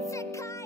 It's a car.